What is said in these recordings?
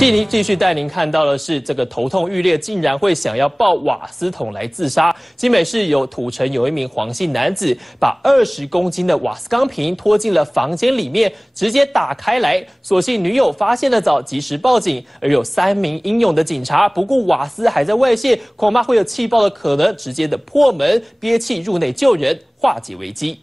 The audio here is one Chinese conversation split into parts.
继您继续带您看到的是，这个头痛欲裂，竟然会想要抱瓦斯桶来自杀。新北市有土城有一名黄姓男子，把二十公斤的瓦斯钢瓶拖进了房间里面，直接打开来。所幸女友发现的早，及时报警。而有三名英勇的警察不顾瓦斯还在外泄，恐怕会有气爆的可能，直接的破门憋气入内救人，化解危机。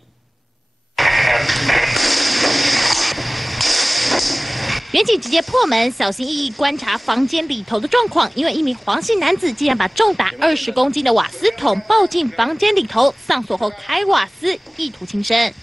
远警直接破门，小心翼翼观察房间里头的状况。因为一名黄姓男子竟然把重达二十公斤的瓦斯桶抱进房间里头，上锁后开瓦斯，意图轻生。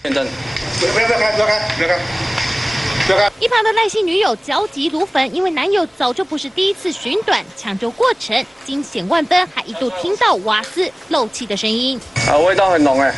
一旁的赖姓女友焦急如焚，因为男友早就不是第一次寻短，抢救过程惊险万分，还一度听到瓦斯漏气的声音。啊，味道很浓哎。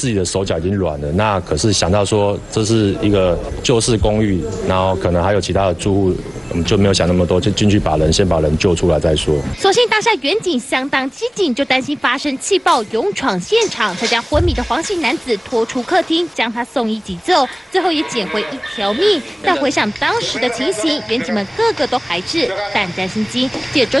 自己的手脚已经软了，那可是想到说这是一个旧式公寓，然后可能还有其他的住户，我们就没有想那么多，就进去把人先把人救出来再说。所幸当下远景相当机警，就担心发生气爆，勇闯现场，才将昏迷的黄姓男子拖出客厅，将他送医急救，最后也捡回一条命。但回想当时的情形，远景们个个都还是胆战心惊。记者周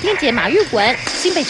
天杰、马玉文，新北。